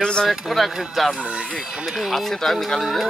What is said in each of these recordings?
एकदम एक पूरा चार नहीं है हमने खांसी टाइम निकाल दिया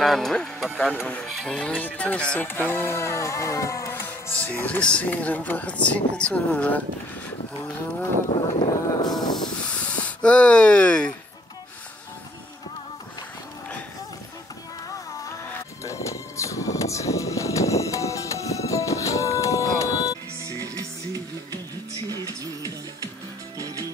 कान में कान सिर सिर बची चुरा ए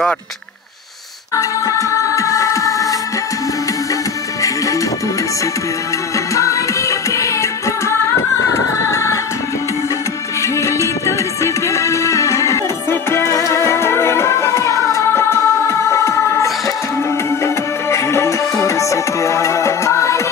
कट।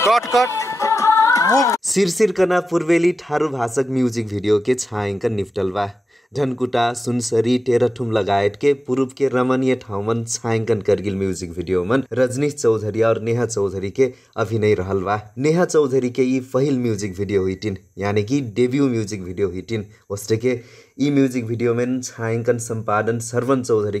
कट कट। सिरसिरकना पूर्वेली ठारू भाषक म्युजिक भिडियो के छायाङ्कन निप्टल बा झन्कुटा सुनसरी टेरठुम लगायत के पूर्व के रमणीय ठाउँमन छायाङ्कन करगिल म्युजिक भिडियोमन रजनीश चौधरी और नेहा चौधरी के अभिनय रहल बा नेहा चौधरी के ई पहिल म्युजिक भिडियो हुइटिन, यानी कि डेब्यू म्युजिक भिडियो हुइटिन। उसटे के ई म्युजिक भिडियो में छायाङ्कन सम्पादन सरवन चौधरी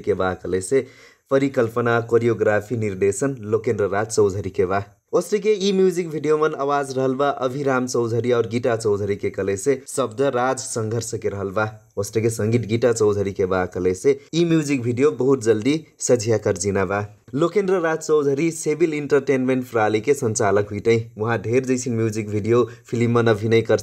के बा से परिकल्पना, कोरियोग्राफी, निर्देशन लोकेन्द्र राज चौधरी के बा उससे के ई म्यूज़िक वीडियो मन आवाज़ रहल बा अभिराम चौधरी और गीता चौधरी के कले से शब्द राज संघर्ष के रहल बा उससे के संगीत गीता चौधरी के बा कले से ई म्यूज़िक वीडियो बहुत जल्दी सजिया कर जीना बा लोकेन्द्र राज चौधरी सेबिल इंटरटेनमेंट प्रणाली के संचालक हुई वहाँ ढेर जैसी म्यूज़िक वीडियो फ़िल्म मन अभिनय कर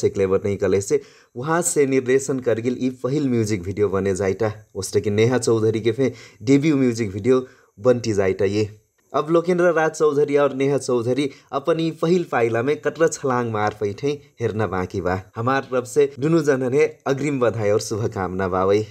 सकले नहीं कले से वहाँ से निर्देशन करगिल ई पहिल म्यूज़िक वीडियो बने जाइटा उससे कि नेहा चौधरी के फे डेब्यू म्यूज़िक वीडियो बनती जाइटा ये। अब लोकेन्द्र राज चौधरी और नेहा चौधरी अपन पहिल पाइला में कटर छलांग मार पैठे हेर्न बाँकी बा। हमार तरफ से दुनू जनने अग्रिम बधाई और शुभकामना बा वही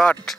कट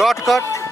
कट कट